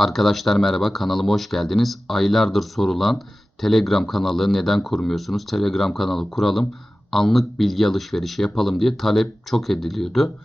Arkadaşlar merhaba kanalıma hoş geldiniz. Aylardır sorulan Telegram kanalı neden kurmuyorsunuz? Telegram kanalı kuralım. Anlık bilgi alışverişi yapalım diye talep çok ediliyordu.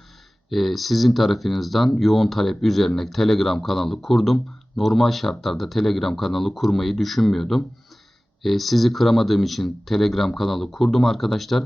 Ee, sizin tarafınızdan yoğun talep üzerine Telegram kanalı kurdum. Normal şartlarda Telegram kanalı kurmayı düşünmüyordum. Ee, sizi kıramadığım için Telegram kanalı kurdum arkadaşlar.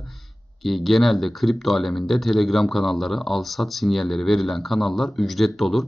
Ee, genelde kripto aleminde Telegram kanalları al sat sinyalleri verilen kanallar ücretli olur.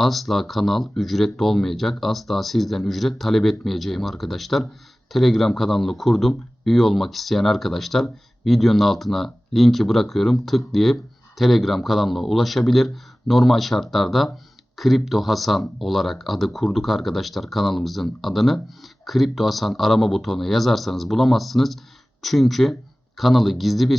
Asla kanal ücretli olmayacak. Asla sizden ücret talep etmeyeceğim arkadaşlar. Telegram kanalını kurdum. Üye olmak isteyen arkadaşlar videonun altına linki bırakıyorum. Tıklayıp Telegram kanalına ulaşabilir. Normal şartlarda Kripto Hasan olarak adı kurduk arkadaşlar kanalımızın adını. Kripto Hasan arama butonuna yazarsanız bulamazsınız. Çünkü kanalı gizli bir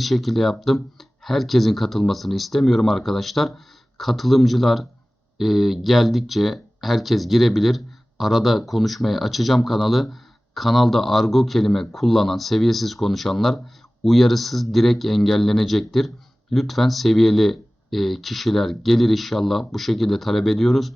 şekilde yaptım. Herkesin katılmasını istemiyorum arkadaşlar. Katılımcılar e, geldikçe herkes girebilir. Arada konuşmaya açacağım kanalı. Kanalda argo kelime kullanan seviyesiz konuşanlar uyarısız direkt engellenecektir. Lütfen seviyeli e, kişiler gelir inşallah. Bu şekilde talep ediyoruz.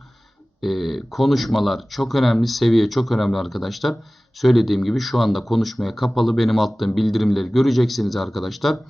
E, konuşmalar çok önemli. Seviye çok önemli arkadaşlar. Söylediğim gibi şu anda konuşmaya kapalı. Benim attığım bildirimleri göreceksiniz arkadaşlar.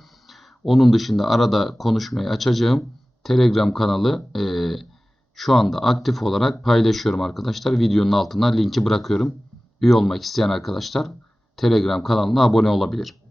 Onun dışında arada konuşmayı açacağım. Telegram kanalı e, şu anda aktif olarak paylaşıyorum arkadaşlar. Videonun altına linki bırakıyorum. Üye olmak isteyen arkadaşlar Telegram kanalına abone olabilir.